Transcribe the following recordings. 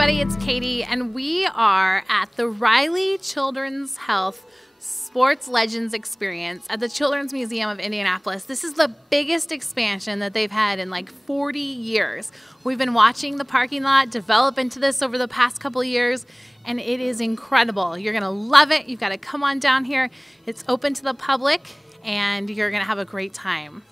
everybody. It's Katie, and we are at the Riley Children's Health Sports Legends Experience at the Children's Museum of Indianapolis. This is the biggest expansion that they've had in like 40 years. We've been watching the parking lot develop into this over the past couple years, and it is incredible. You're going to love it. You've got to come on down here. It's open to the public, and you're going to have a great time.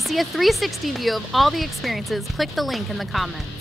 To see a 360 view of all the experiences, click the link in the comments.